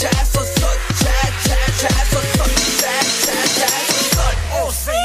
แชร์สดสดแชร์แชร์แชร์สดสดแชร์แชร์แชร์สดสดโอ้ซี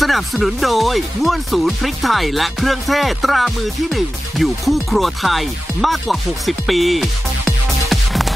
สนับสนุนโดยง่วนศูนย์พริกไทยและเครื่องเทศตรามือที่หนึ่งอยู่คู่ครัวไทยมากกว่า 60 ปี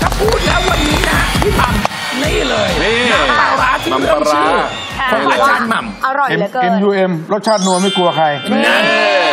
ถ้าพูดแล้ววันนี้นะพี่หม่ำนี่เลยนี่น้ำปลาร้าที่เรื่องชื่อค่ะของอาจารย์หม่อร่อยเหลือเกิน MUM รสชาตินัวไม่กลัวใครำนั่น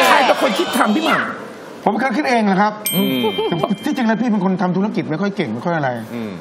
ใครเป็นคนคิดทำพี่หม่ ผมคิดคิดเองนะครับแต่ที่จริงแล้วพี่เป็นคนทำธุรกิจไม่ค่อยเก่งไม่ค่อยอะไร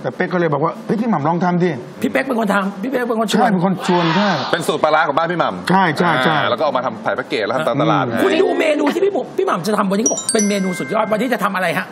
แต่เป๊กก็เลยบอกว่าเฮ้ยพี่หม่ำลองทำดิำพี่เป๊กเป็นคนทำพี่เป๊กเป็นคนชใช่วนเป็นคนชวนใช่ เป็นสูตรปลาร้าของบ้านพี่หม่ำใช่ใช่ใช่ อ่าแล้วก็เอามาทำถ่ายแพ็กเกจแล้วทำตามตลาด คุณดูเมนูที่พี่บุพี่หม่ำจะทำวันนี้เขาบอกเป็นเมนูสุดยอดวันนี้จะทำอะไรฮะ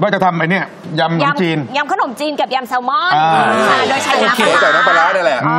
ว่าจะทำไอ้เนี่ยยำขนมจีน ยำขนมจีนกับยำแซลมอนอ่าค่ะโดยใช้น้ำปหัวใจลาน้ำปลาร้าเนี่ยแหละ อ๋อ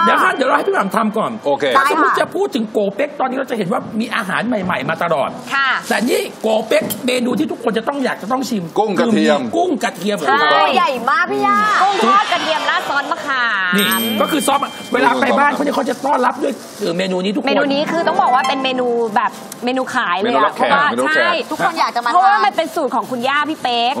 เดี๋ยวครับเดี๋ยวเราให้พี่หม่ำทำก่อนโอเค ถ้าสมมติจะพูดถึงโกเป็กตอนนี้เราจะเห็นว่ามีอาหารใหม่ ๆ มาตลอดค่ะ แต่นี่โกเป็กเมนูที่ทุกคนจะต้องอยากจะต้องชิมกุ้งกระเทียม คือกุ้งกระเทียม ใช่กุ้งใหญ่มากพี่ยากุ้งทอดกระเทียมราดซอสมะขามนี่ก็คือซอสอะเวลาไปบ้านเขาเนี่ยเขาจะต้อนรับด้วยเอ่อเมนูนี้ทุกคน เมนูนี้คือต้องบอกว่าเป็นเมนูแบบเมนูขายเลยเมนูรัอะบเพแขกราะว่าเมนูแขก ใช่ทุกคนอยากจะมาเพราะว่าทาน มันเป็นสูตรของคุณย่าพี่เป๊ก โ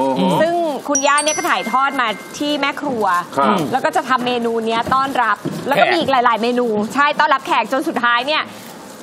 อ้โหซึ่งคุณย่าเนี่ยก็ถ่ายทอดมาที่แม่ครัว ครับแล้วก็จะทำเมนูเนี้ยต้อนรับ แล้วก็แขก มีอีกหลาย ๆ เมนู ใช่ต้อนรับแขกจนสุดท้ายเนี่ย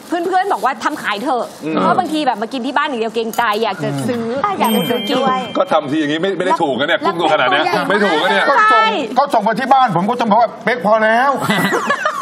เพื่อนๆบอกว่าทำขายเถอะเพราะบางทีแบบมากินที่บ้านอย่างเดียวเกรงใจอยากจะซื้ออยากจะซื้อกินก็ทำทีอย่างนี้ไม่ไม่ได้ถูกกันเนี่ยกุ้งตัวขนาดเนี้ยไม่ถูกกันเนี่ย ก็ใช่ส่งเขาส่งมาที่บ้านผมก็จะบอกว่าเป๊กพอแล้ว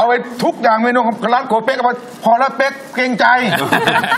เอาไปทุกอย่างเมนูของร้านโกเป๊กเอาไปพอแล้วเป๊กเกรงใจ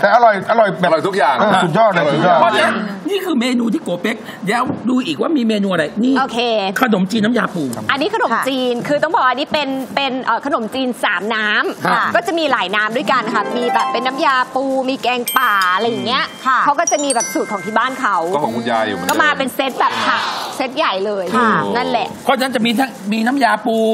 แต่อร่อยอร่อยแบบอร่อยทุกอย่าง เสุดยอดเลยสุดยอด เพราะฉะนั้นนี่คือเมนูที่โกเป็กเดี๋ยวดูอีกว่ามีเมนูอะไรนี่โอเค ขนมจีนน้ำยาปู อันนี้ขนมจีนคือต้องบอกว่าอันนี้เป็นเป็นเอ่อขนมจีนสามน้ค่ะำก็จะมีหลายน้ำด้วยกันค่ะ มีแบบเป็นน้ำยาปู มีแกงป่าอะไรอย่างเงี้ยค่ะเขาก็จะมีแบบสูตรของที่บ้านเขา ก็ของคุณยายอยู่หอนก็ดิมาเป็นเซตแบบผักเซตใหญ่เลยค่ะ นั่นแหละ เพราะฉะนั้นจะมีทั้งมีน้ำยาปู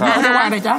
ครับเขาเรียกว่าอะไรจ๊ะ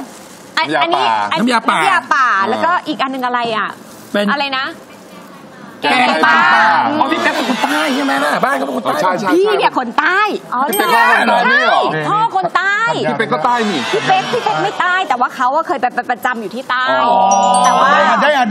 อันน้ำยาอันนี้ป่าอัน้ำยาป่าน้ำยาป่า แล้วก็อีกอันหนึงอะไรอะเป็นอะไรนะแกงป่าอ๋อพี่แป๊กเป็นคนใต้ใช่ไหมล่ะบ้านเขาเป็นคนอ๋อใต้ใช่ใช่พี่ใช่เนี่ยคนใต้อ๋อพี่เป็นคนใต้ไม่เหรอพ่อคนใต้พี่เป็นก็ใต้นี่พี่เป๊กพี่เป๊กไม่ใต้แต่ว่าเขาอะเคยไปประจำอยู่ที่ใต้อ๋อแต่ว่าหาดใหญ่หาด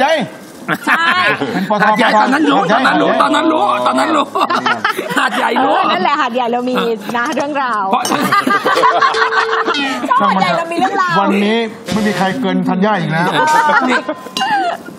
ใหญ่ใช่เป็นปตหาดใหญ่ตอนนั้นรู้ตอนนั้นรู้ตอนนั้นรู้ตอนนั้นรู้หาดใหญ่รู้เออนั่นแหละหาดใหญ่เรามีนะเรื่องราวเพราะฉะนั้นชอบหาดใหญ่เรามีเรื่องราววันนี้ไม่มีใครเกินทันย่าอีกแล้วนี่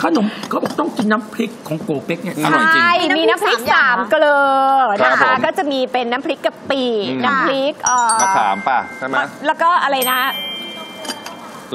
ขนมเขาบอกต้องกินน้ำพริกของโกเป็กเนี่ยอร่อยจริงใช่มีน้ำพริกสามเกลือครับนะผคะมก็จะมีเป็นน้ำพริกกะปิอืมน้ำพริกเอ่อมะขามป่ะใช่ไหมแล้วก็อะไรนะ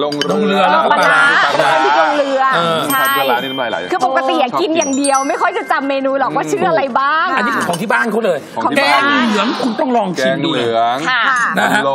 ลงลงเรือแล้วก็ปลาร้าปลาร้าน้ำพริกลงเรือเออใช่ป ลาร้านี่น้ำลายไหล คือปกติอยากกินอย่างเดียว ไม่ค่อยจะจำเมนูหรอกว่าชื่ออะไรบ้าง อันนี้คือของที่บ้านเขาเลย ของที่แกบ้าน งเหลืองคุณต้องลองแกชิมงดูเหเลยลืองค่ะ นะฮะ โล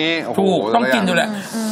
งี้โอ้โหถูกต้องกินดูแหละ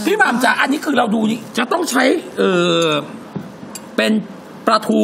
พี่หม่ำจ๋าอันนี้คือเราดูนี่จะต้องใช้เออเป็นปลาทู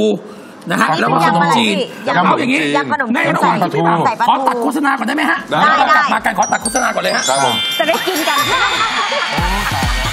นะฮะครับแล้วก็ขนมจีนยำอะไรพี่เอาอย่างนี้ยำขนมจีนในระหว่างที่พี่หใส่ปลาม่ำขอทูตัดโฆษณาก่อนได้ไหมฮะได้แล้วเรากลับได้มากันขอตัดโฆษณาก่อนเลยฮะ ครับผม จะได้กินกันส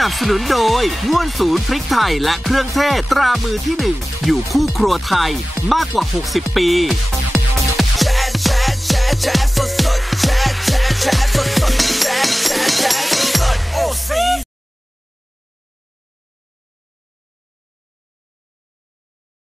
นับสนุนโดยม้วนศูนย์พริกไทยและเครื่องเทศตรามือที่หนึ่งอยู่คู่ครัวไทยมากกว่า 60 ปีแชร์แชแชแชสด